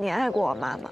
你爱过我妈吗？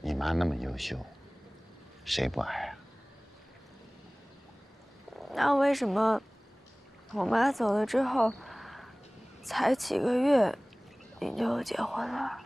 你妈那么优秀，谁不爱啊？那为什么我妈走了之后，才几个月，你就结婚了？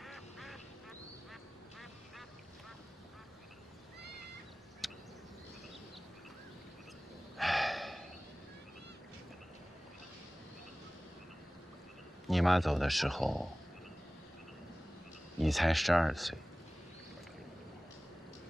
你妈走的时候，你才十二岁，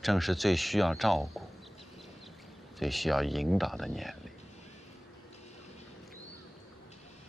正是最需要照顾、最需要引导的年龄。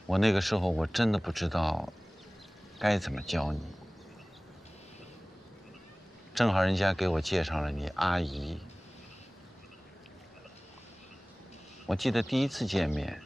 我那个时候我真的不知道该怎么教你。正好人家给我介绍了你阿姨，我记得第一次见面，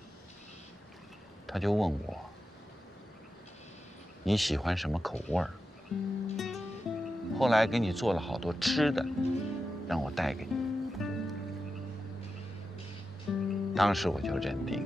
他就问我。你喜欢什么口味儿？后来给你做了好多吃的，让我带给你。当时我就认定，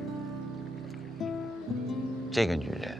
这个女人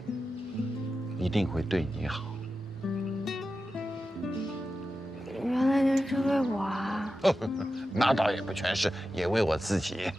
一定会对你好。原来您是为我啊？那倒也不全是，也为我自己。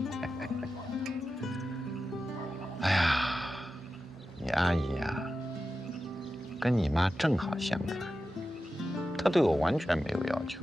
哎呀，你阿姨呀。跟你妈正好相反，她对我完全没有要求。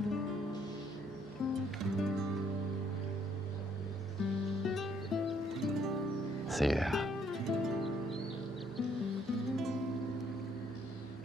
思月啊，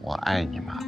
我爱你妈，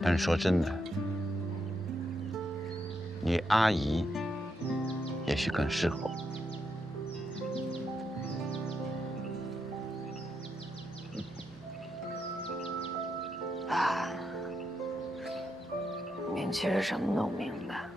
但是说真的，你阿姨也许更适合我爸，您。其实什么都明白，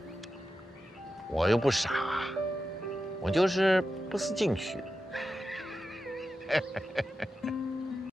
我又不傻，我就是不思进取。